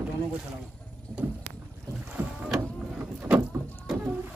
दोनों को चलाओ